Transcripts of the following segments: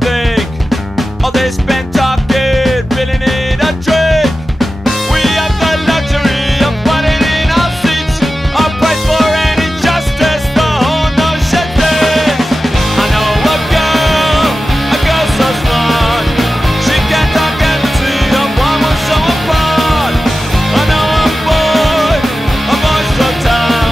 think. All this spent talking, filling in a drink.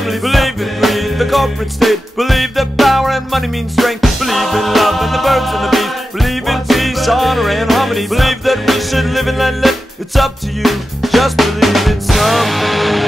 family, believe in greed, the corporate state, believe that power and money means strength, believe in love and the birds and the bees, believe in peace, honor and harmony, believe that we should live and let live. It's up to you, just believe in something.